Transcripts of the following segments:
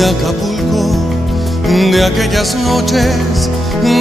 De Acapulco, de aquellas noches,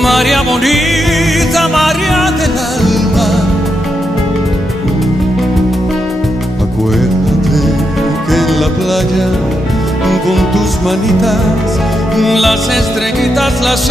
María bonita, María del alma. Acuérdate que en la playa, con tus manitas, las estrellitas las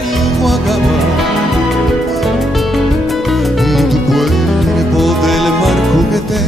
enjuagaba. Tu cuerpo del mar juguete,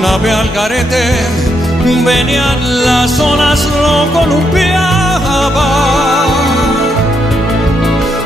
nave al garete, venían las olas, lo columpiaba.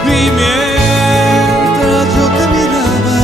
Y mientras yo te miraba,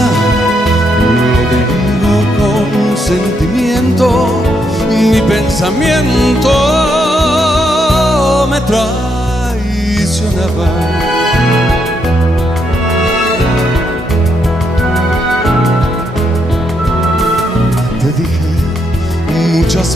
lo digo con sentimiento, mi pensamiento me traicionaba.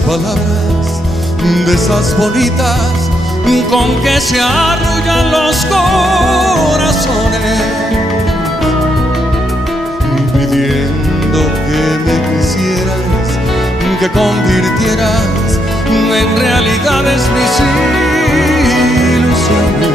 Palabras de esas bonitas con que se arrullan los corazones, pidiendo que me quisieras, que convirtieras en realidades mis ilusiones.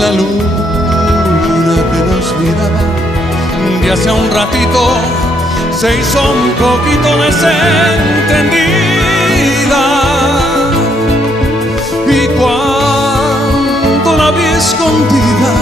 La luna que nos miraba de hace un ratito se hizo un poquito desentendida. Y cuando la vi escondida,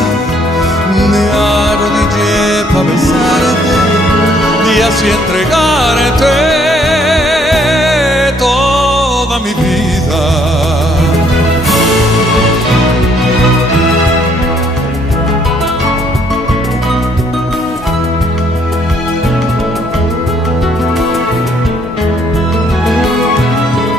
me arrodillé para besarte y así entregarte toda mi vida.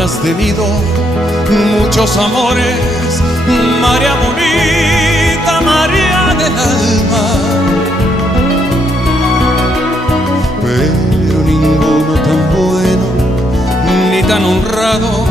Habrás tenido muchos amores, María bonita, María del alma. Pero ninguno tan bueno ni tan honrado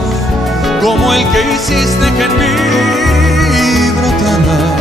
como el que hiciste que en mí brotara.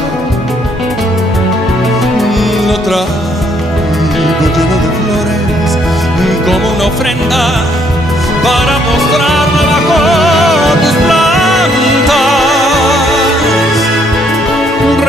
Lo traigo lleno de flores como una ofrenda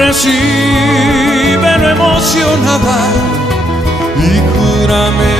plantas. Recíbelo emocionada y júrame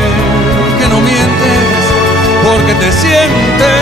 que no mientes porque te sientes